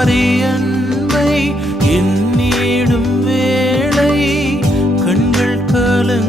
கல்வாரி அன்பை எண்ணிடும் வேளை கண்கள் கலங்கிடுதே.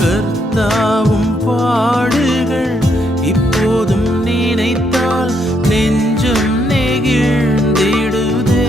கர்த்தாவும் பாடுகள் இப்போதும் நினைத்தால் நெஞ்சம் நெகிழ்ந்திடுதே.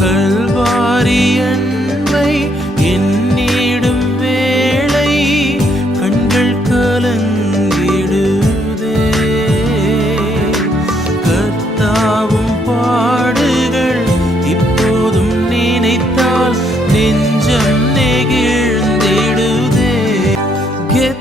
கல்வாரி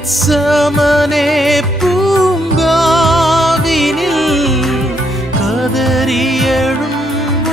சமனே பூங்காவினில் கதறியழும்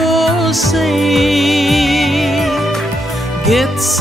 ஓசை. கெத்ச